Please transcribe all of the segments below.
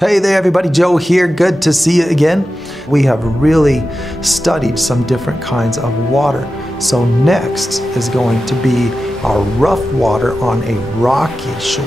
Hey there, everybody. Joe here. Good to see you again. We have really studied some different kinds of water. So, next is going to be our rough water on a rocky shore.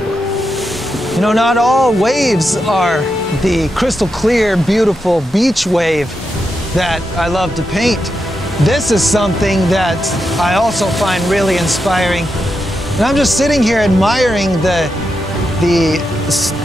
You know, not all waves are the crystal clear, beautiful beach wave that I love to paint. This is something that I also find really inspiring. And I'm just sitting here admiring the, the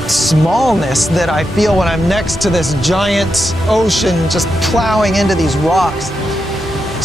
smallness that I feel when I'm next to this giant ocean just plowing into these rocks.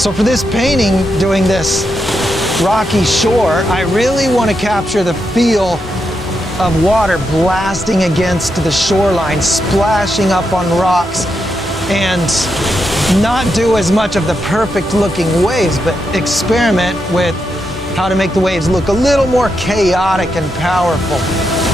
So for this painting, doing this rocky shore, I really want to capture the feel of water blasting against the shoreline, splashing up on rocks, and not do as much of the perfect looking waves, but experiment with how to make the waves look a little more chaotic and powerful.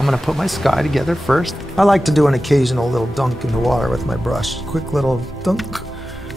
I'm gonna put my sky together first. I like to do an occasional little dunk in the water with my brush. Quick little dunk,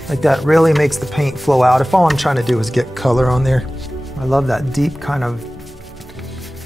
like that really makes the paint flow out. If all I'm trying to do is get color on there. I love that deep kind of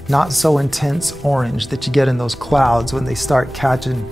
not so intense orange that you get in those clouds when they start catching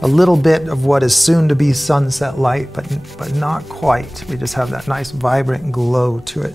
a little bit of what is soon to be sunset light, but, but not quite. We just have that nice vibrant glow to it.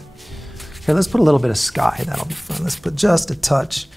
Here, let's put a little bit of sky, that'll be fun. Let's put just a touch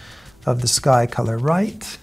of the sky color right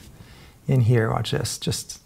in here. Watch this, just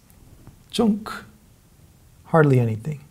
junk, hardly anything.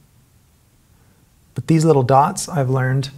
But these little dots I've learned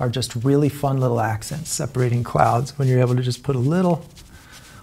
are just really fun little accents separating clouds when you're able to just put a little,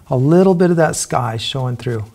a little bit of that sky showing through.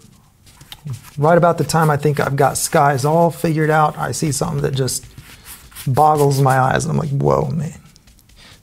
Right about the time I think I've got skies all figured out, I see something that just boggles my eyes and I'm like, whoa, man.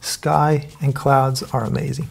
Sky and clouds are amazing.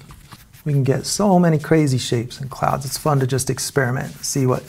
We can get so many crazy shapes and clouds. It's fun to just experiment, see what,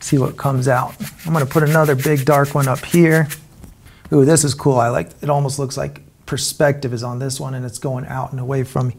see what comes out. I'm gonna put another big dark one up here. Ooh, this is cool. I like, it almost looks like perspective is on this one and it's going out and away from me.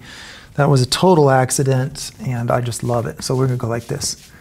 That was a total accident and I just love it. So we're gonna go like this.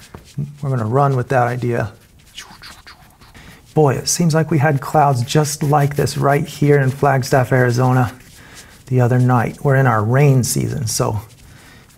We're gonna run with that idea. Boy, it seems like we had clouds just like this right here in Flagstaff, Arizona the other night. We're in our rain season, so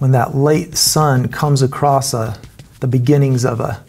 when that late sun comes across a, the beginnings of a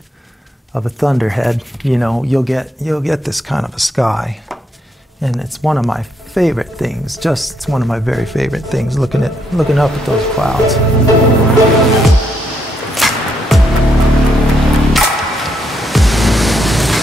of a thunderhead, you know, you'll get you'll get this kind of a sky. And it's one of my favorite things. Just it's one of my very favorite things looking at looking up at those clouds.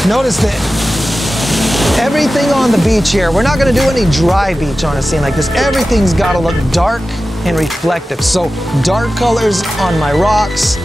Notice that everything on the beach here, we're not gonna do any dry beach on a scene like this. Everything's gotta look dark and reflective. So dark colors on my rocks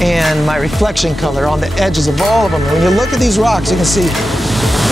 and my reflection color on the edges of all of them. When you look at these rocks, you can see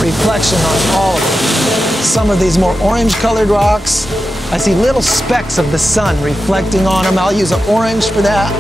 reflection on all of them. Some of these more orange colored rocks, I see little specks of the sun reflecting on them. I'll use an orange for that.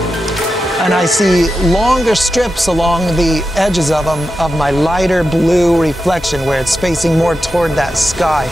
And I see longer strips along the edges of them of my lighter blue reflection where it's facing more toward that sky.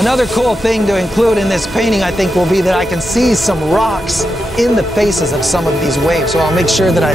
Another cool thing to include in this painting, I think, will be that I can see some rocks in the faces of some of these waves. So I'll make sure that I,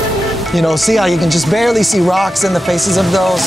you know, see how you can just barely see rocks in the faces of those.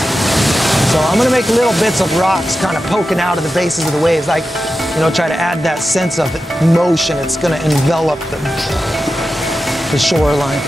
So I'm gonna make little bits of rocks kind of poking out of the bases of the waves, like, you know, try to add that sense of motion. It's gonna envelop the, the shoreline.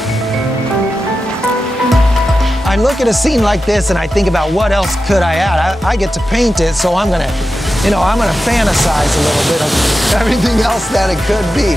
I look at a scene like this and I think about what else could I add. I, I get to paint it, so I'm gonna you know, I'm going to fantasize a little bit of everything else that it could be.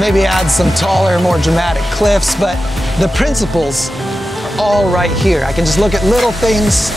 Maybe add some taller, more dramatic cliffs, but the principles are all right here. I can just look at little things.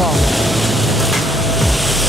Oh.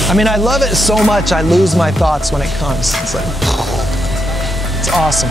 I mean, I love it so much, I lose my thoughts when it comes. It's like, it's awesome.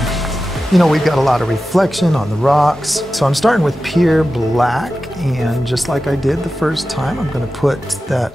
You know, we've got a lot of reflection on the rocks. So I'm starting with pure black, and just like I did the first time, I'm gonna put that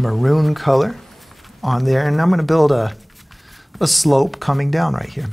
maroon color on there and I'm going to build a, a slope coming down right here.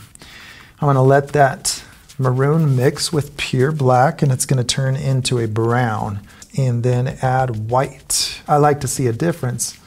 I'm going to let that maroon mix with pure black and it's going to turn into a brown and then add white. I like to see a difference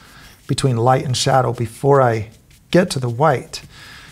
between light and shadow before I get to the white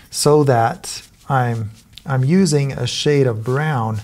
so that I'm, I'm using a shade of brown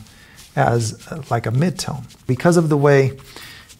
as like a midtone. Because of the way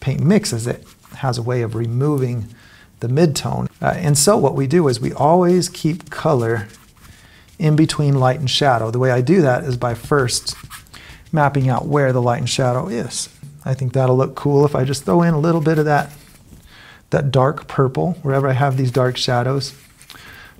paint mixes it, has a way of removing the midtone. Uh, and so what we do is we always keep color in between light and shadow. The way I do that is by first mapping out where the light and shadow is. I think that'll look cool if I just throw in a little bit of that, that dark purple wherever I have these dark shadows.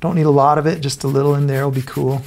Don't need a lot of it, just a little in there will be cool.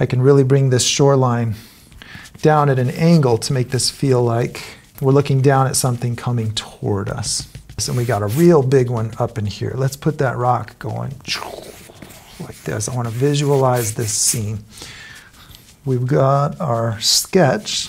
I can really bring this shoreline down at an angle to make this feel like we're looking down at something coming toward us. And we got a real big one up in here. Let's put that rock going like this. I want to visualize this scene. We've got our sketch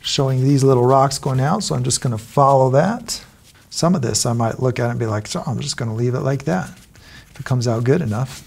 showing these little rocks going out, so I'm just going to follow that. Some of this I might look at it and be like, so I'm just going to leave it like that. If it comes out good enough,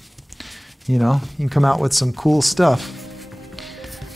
you know, you can come out with some cool stuff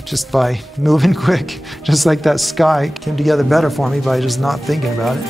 just by moving quick, just like that sky came together better for me by just not thinking about it.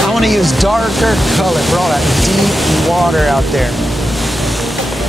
I want to use darker color for all that deep water out there.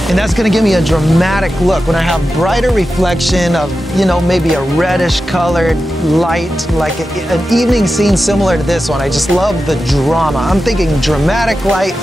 And that's going to give me a dramatic look. When I have brighter reflection of, you know, maybe a reddish colored light, like a, an evening scene similar to this one. I just love the drama. I'm thinking dramatic light,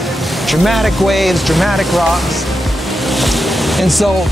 dramatic waves, dramatic rocks. And so,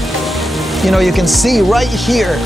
you know, you can see right here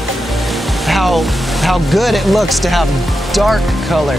how, how good it looks to have dark color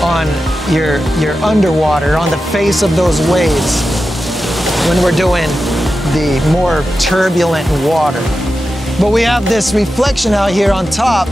on your, your underwater, on the face of those waves when we're doing the more turbulent water. But we have this reflection out here on top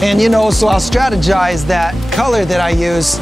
and you know, so I'll strategize that color that I use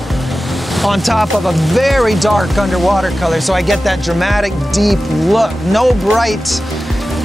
on top of a very dark underwater color so I get that dramatic deep look. No bright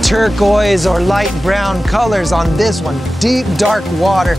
turquoise or light brown colors on this one. Deep dark water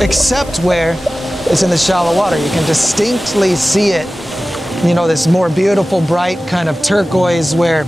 except where it's in the shallow water. You can distinctly see it, you know, this more beautiful, bright kind of turquoise where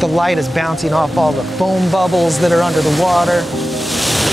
the light is bouncing off all the foam bubbles that are under the water,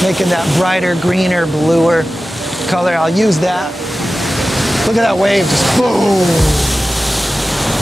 making that brighter, greener, bluer color. I'll use that. Look at that wave, just boom.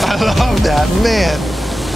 I love that, man.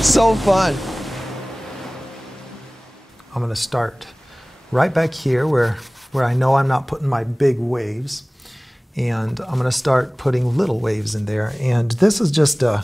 So fun. I'm gonna start right back here where, where I know I'm not putting my big waves and I'm going to start putting little waves in there. And this is just a,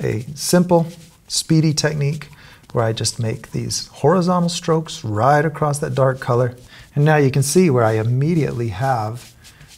a simple, speedy technique where I just make these horizontal strokes right across that dark color. And now you can see where I immediately have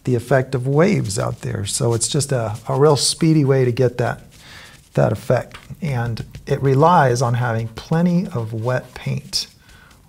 the effect of waves out there. So it's just a, a real speedy way to get that, that effect. And it relies on having plenty of wet paint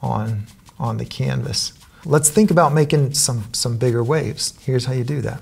on, on the canvas. Let's think about making some, some bigger waves. Here's how you do that.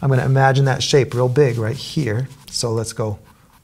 I'm going to imagine that shape real big right here. So let's go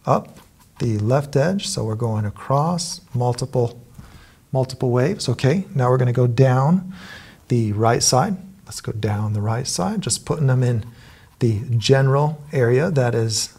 up the left edge. So we're going across multiple, multiple waves. Okay, now we're going to go down the right side. Let's go down the right side, just putting them in the general area that is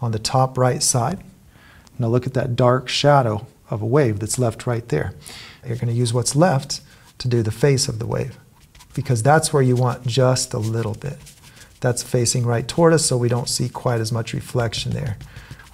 on the top right side. Now look at that dark shadow of a wave that's left right there. You're going to use what's left to do the face of the wave because that's where you want just a little bit. That's facing right toward us so we don't see quite as much reflection there.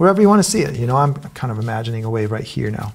Wherever you want to see it, you know, I'm kind of imagining a wave right here now.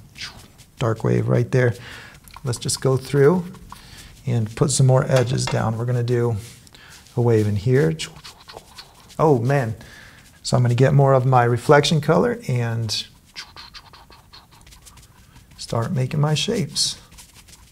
Dark wave right there. Let's just go through and put some more edges down. We're going to do a wave in here. Oh man. So I'm going to get more of my reflection color and start making my shapes.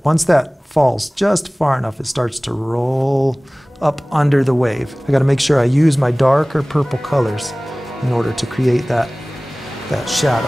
Once that falls just far enough, it starts to roll up under the wave. I gotta make sure I use my darker purple colors in order to create that, that shadow.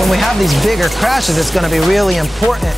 When we have these bigger crashes, it's gonna be really important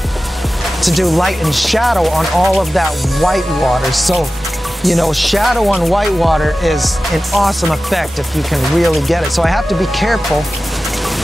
to do light and shadow on all of that white water. So you know, shadow on white water is an awesome effect if you can really get it. So I have to be careful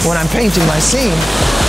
when I'm painting my scene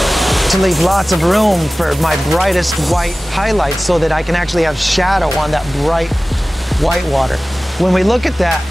to leave lots of room for my brightest white highlights so that I can actually have shadow on that bright white water. When we look at that,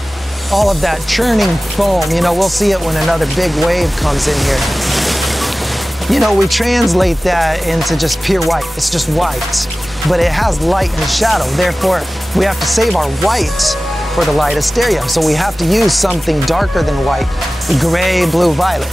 all of that churning foam, you know, we'll see it when another big wave comes in here. You know, we translate that into just pure white. It's just white, but it has light and shadow. Therefore, we have to save our white for the lightest area. So we have to use something darker than white. Gray, blue, violet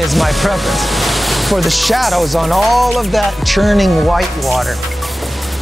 is my preference. For the shadows on all of that churning white water.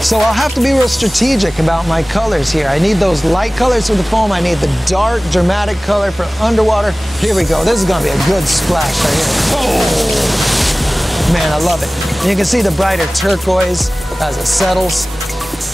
So I'll have to be real strategic about my colors here. I need those light colors for the foam. I need the dark, dramatic color for underwater. Here we go. This is gonna be a good splash right here. Oh! Man, I love it. you can see the brighter turquoise as it settles,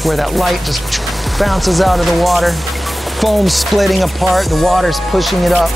where that light just bounces out of the water. Foam splitting apart, the water's pushing it up.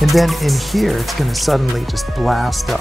And then in here, it's gonna suddenly just blast up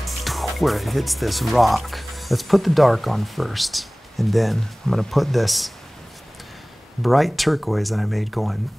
where it hits this rock. Let's put the dark on first. And then I'm gonna put this bright turquoise that I made going.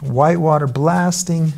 White water blasting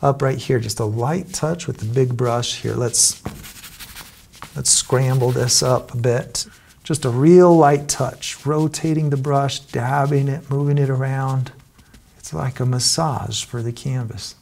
up right here, just a light touch with the big brush here. Let's, let's scramble this up a bit. Just a real light touch, rotating the brush, dabbing it, moving it around like a massage for the canvas.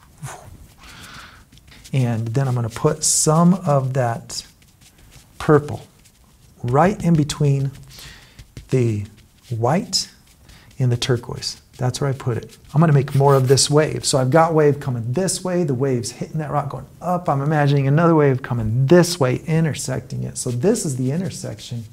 And then I'm going to put some of that purple right in between the white and the turquoise. That's where I put it. I'm going to make more of this wave. So I've got wave coming this way. The wave's hitting that rock going up. I'm imagining another wave coming this way, intersecting it. So this is the intersection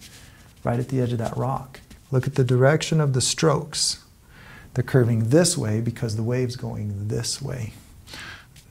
right at the edge of that rock. Look at the direction of the strokes. They're curving this way because the wave's going this way.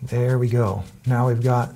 There we go. Now we've got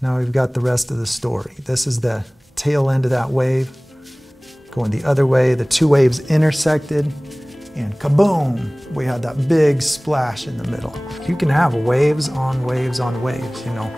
now we've got the rest of the story. This is the tail end of that wave going the other way. The two waves intersected and kaboom, we had that big splash in the middle. You can have waves on waves on waves, you know.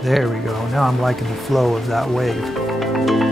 There we go. Now I'm liking the flow of that wave.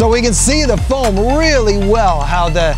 So we can see the foam really well, how the,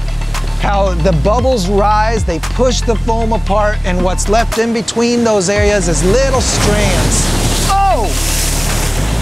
how the bubbles rise, they push the foam apart, and what's left in between those areas is little strands. Oh,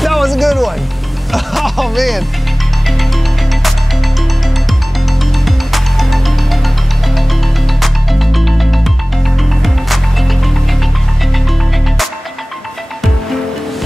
that was a good one. Oh man.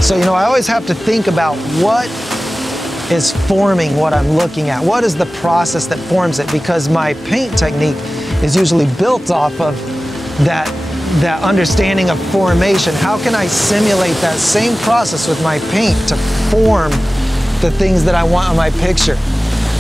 So, you know, I always have to think about what is forming what I'm looking at? What is the process that forms it? Because my paint technique is usually built off of that, that understanding of formation. How can I simulate that same process with my paint to form the things that I want on my picture?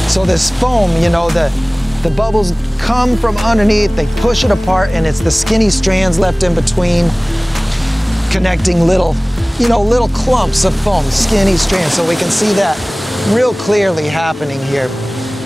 So this foam, you know, the, the bubbles come from underneath, they push it apart, and it's the skinny strands left in between connecting little, you know, little clumps of foam, skinny strands. So we can see that real clearly happening here.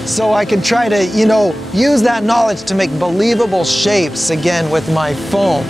So I can try to, you know, use that knowledge to make believable shapes again with my foam.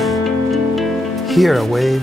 Here a wave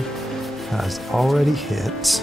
has already hit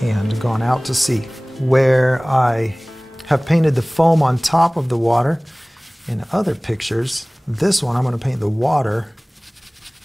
and gone out to sea where I have painted the foam on top of the water. In other pictures, this one I'm going to paint the water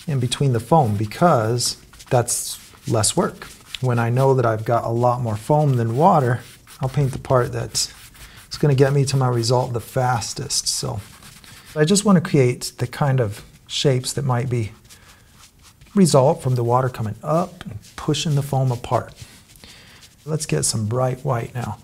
in between the foam because that's less work. When I know that I've got a lot more foam than water, I'll paint the part that's it's going to get me to my result the fastest. So I just want to create the kind of shapes that might be result from the water coming up and pushing the foam apart. Let's get some bright white now.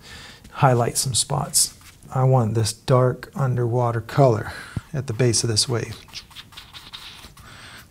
Highlight some spots. I want this dark underwater color at the base of this wave.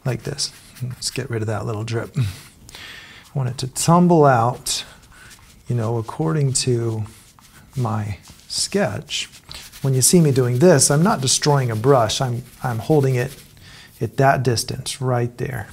Like this. Let's get rid of that little drip. I want it to tumble out you know, according to my sketch, when you see me doing this, I'm not destroying a brush. I'm, I'm holding it at that distance right there.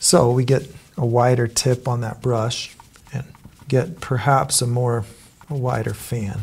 So we get a wider tip on that brush and get perhaps a more a wider fan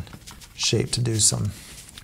shape to do some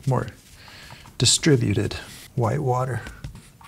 more distributed white water.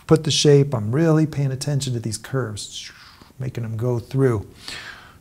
Put the shape, I'm really paying attention to these curves, making them go through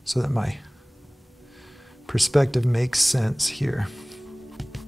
so that my perspective makes sense here.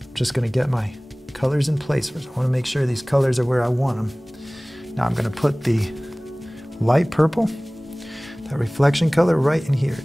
I'm just gonna get my colors in place first. I wanna make sure these colors are where I want them. Now I'm gonna put the light purple, that reflection color right in here.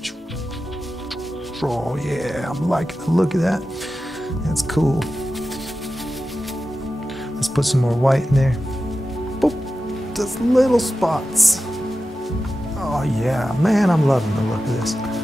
Oh yeah, I'm liking the look of that. That's cool. Let's put some more white in there. Boop. Just little spots. Oh yeah, man, I'm loving the look of this.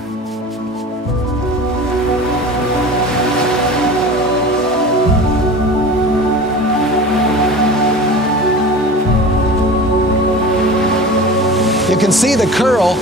Can see the curl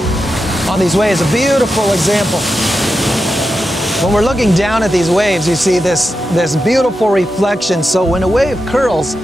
on these waves, a beautiful example. When we're looking down at these waves, you see this, this beautiful reflection. So when a wave curls,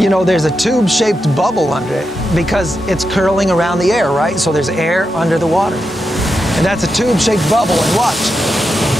you know, there's a tube-shaped bubble under it because it's curling around the air, right? So there's air under the water. And that's a tube-shaped bubble. And watch,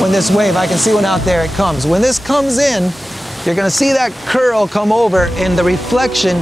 when this wave, I can see one out there, it comes. When this comes in, you're gonna see that curl come over and the reflection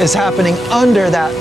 is happening under that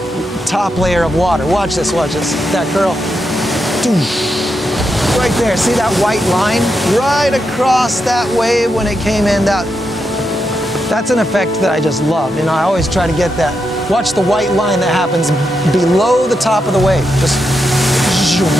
top layer of water. Watch this, watch this, that curl. Right there, see that white line? Right across that wave when it came in, that, that's an effect that I just love. You know, I always try to get that. Watch the white line that happens below the top of the wave. Just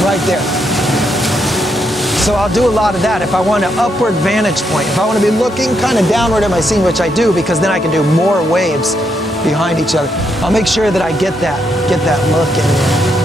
right there. So I'll do a lot of that if I want an upward vantage point. If I want to be looking kind of downward at my scene, which I do, because then I can do more waves behind each other. I'll make sure that I get that, get that look in.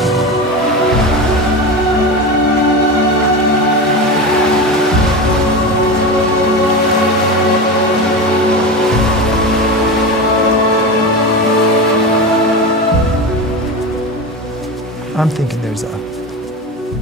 I'm thinking there's a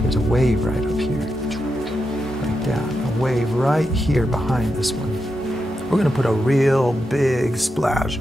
there's a wave right up here, like that, a wave right here behind this one. We're gonna put a real big splash.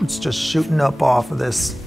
It's just shooting up off of this.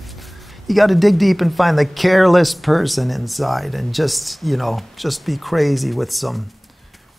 You got to dig deep and find the careless person inside, and just you know, just be crazy with some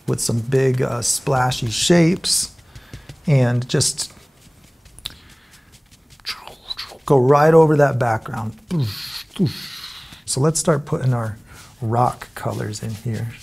with some big uh, splashy shapes, and just go right over that background. So let's start putting our rock colors in here.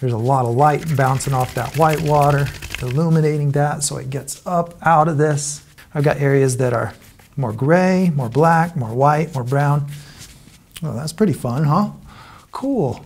There's a lot of light bouncing off that white water, illuminating that so it gets up out of this. I've got areas that are more gray, more black, more white, more brown. Oh, that's pretty fun, huh? Cool.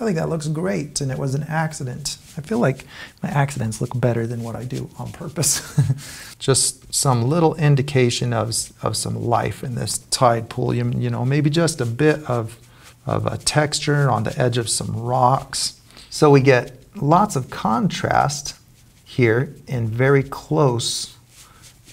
I think that looks great, and it was an accident. I feel like my accidents look better than what I do on purpose. just some little indication of, of some life in this tide pool. You, you know, maybe just a bit of, of a texture on the edge of some rocks. So we get lots of contrast here in very close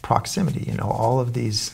proximity. You know, all of these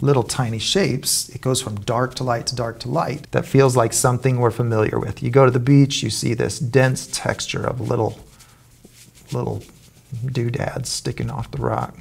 little tiny shapes, it goes from dark to light to dark to light. That feels like something we're familiar with. You go to the beach, you see this dense texture of little, little doodads sticking off the rock.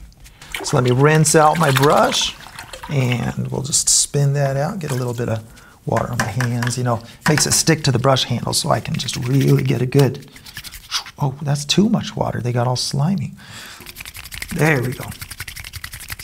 So let me rinse out my brush and we'll just spin that out, get a little bit of water on my hands. You know, makes it stick to the brush handle so I can just really get a good, oh, that's too much water. They got all slimy. There we go.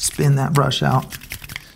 Spin that brush out.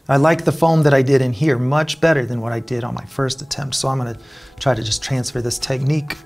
I like the foam that I did in here much better than what I did on my first attempt. So I'm gonna try to just transfer this technique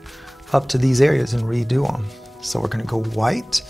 up to these areas and redo them. So we're gonna go white,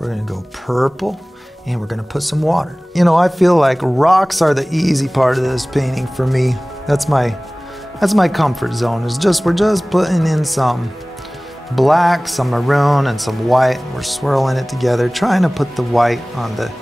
we're gonna go purple, and we're gonna put some water. You know, I feel like rocks are the easy part of this painting for me. That's my, that's my comfort zone, is just, we're just putting in some black, some maroon, and some white. We're swirling it together, trying to put the white on the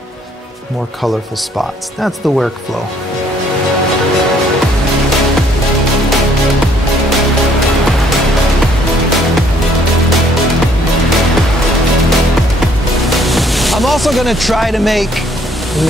more colorful spots. That's the workflow. I'm also going to try to make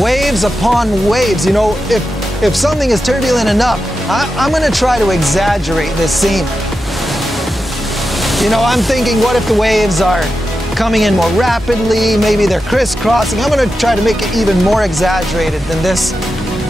waves upon waves. You know, if, if something is turbulent enough, I, I'm going to try to exaggerate this scene. You know, I'm thinking, what if the waves are coming in more rapidly, maybe they're crisscrossing. I'm gonna try to make it even more exaggerated than this,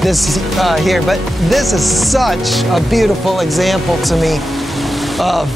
this uh, here, but this is such a beautiful example to me of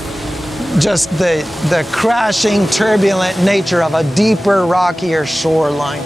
just the, the crashing, turbulent nature of a deeper, rockier shoreline.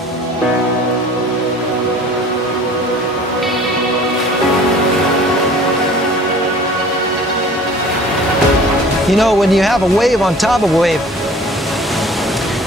You know, when you have a wave on top of a wave,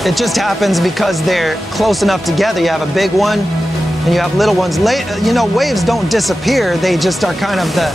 it just happens because they're close enough together. You have a big one and you have little ones. You know, waves don't disappear. They just are kind of the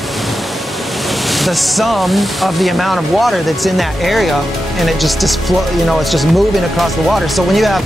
the sum of the amount of water that's in that area and it just, just you know, it's just moving across the water. So when you have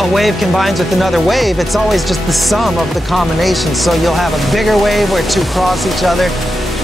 a wave combines with another wave, it's always just the sum of the combination. So you'll have a bigger wave where two cross each other.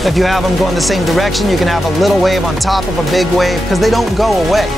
If you have them go in the same direction, you can have a little wave on top of a big wave because they don't go away.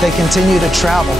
They continue to travel.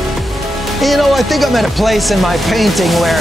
You know, I think I'm at a place in my painting where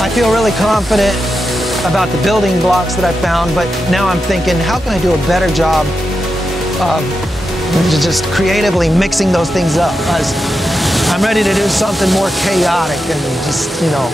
I feel really confident about the building blocks that I found, but now I'm thinking, how can I do a better job of just creatively mixing those things up? I'm ready to do something more chaotic and just, you know,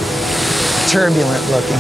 turbulent looking.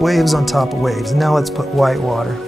Waves on top of waves. Now let's put white water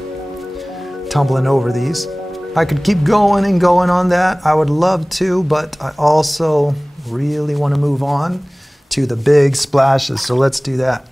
tumbling over these. I could keep going and going on that. I would love to, but I also really want to move on to the big splashes. So let's do that.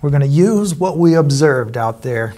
We're going to use what we observed out there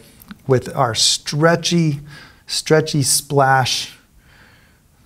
with our stretchy, stretchy splash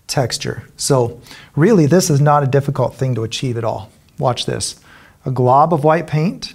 texture. So really this is not a difficult thing to achieve at all. Watch this. A glob of white paint,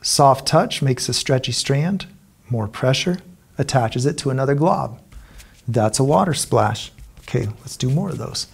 soft touch makes a stretchy strand, more pressure attaches it to another glob. That's a water splash. Okay, let's do more of those.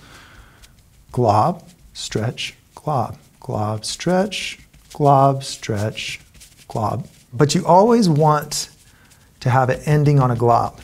Glob, stretch, glob, glob, stretch, glob, stretch, glob. But you always want to have it ending on a glob.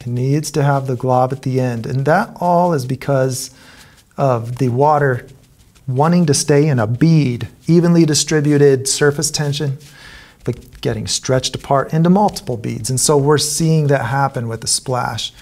It needs to have the glob at the end. And that all is because of the water wanting to stay in a bead, evenly distributed surface tension, getting stretched apart into multiple beads. And so we're seeing that happen with the splash.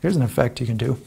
Here's an effect you can do.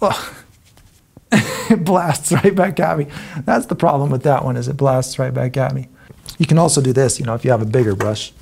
Oh, it blasts right back at me. That's the problem with that one is it blasts right back at me. You can also do this, you know, if you have a bigger brush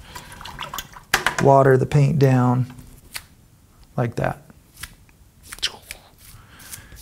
water the paint down like that.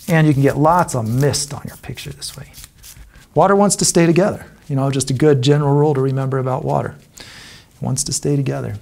And you can get lots of mist on your picture this way. Water wants to stay together. You know, just a good general rule to remember about water. It wants to stay together.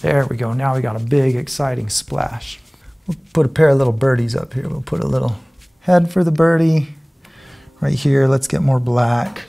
There we go. Now we got a big, exciting splash. We'll put a pair of little birdies up here. We'll put a little head for the birdie right here. Let's get more black.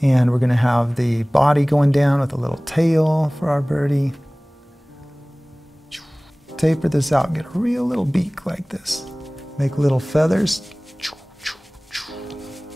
And we're going to have the body going down with a little tail for our birdie. Taper this out, get a real little beak like this. Make little feathers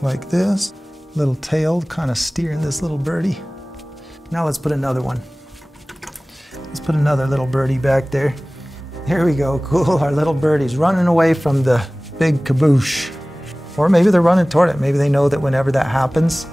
like this. Little tail kind of steering this little birdie. Now let's put another one. Let's put another little birdie back there. Here we go, cool. Our little birdie's running away from the big caboose. Or maybe they're running toward it. Maybe they know that whenever that happens,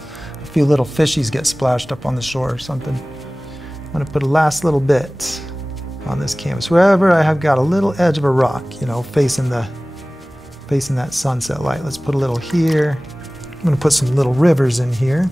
a few little fishies get splashed up on the shore or something. I'm gonna put a last little bit on this canvas. Wherever I have got a little edge of a rock, you know, facing the facing that sunset light. Let's put a little here. I'm gonna put some little rivers in here.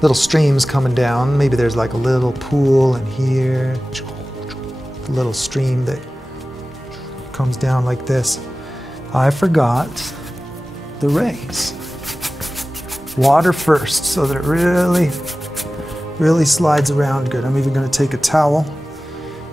Little streams coming down. Maybe there's like a little pool in here. A little stream that comes down like this. I forgot the rays water first so that it really, really slides around good. I'm even going to take a towel,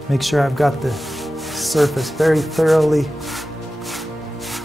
make sure I've got the surface very thoroughly,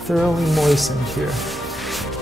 thoroughly moistened here.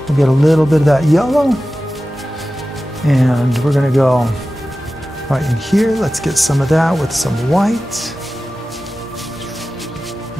We'll get a little bit of that yellow and we're to go right in here. Let's get some of that with some white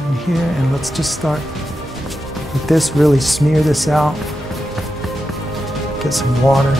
in here and let's just start with this, really smear this out. Get some water.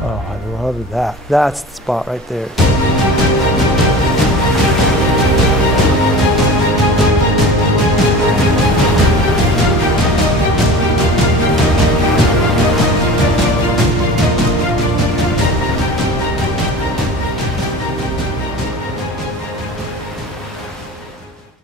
Oh, I love that. That's the spot right there.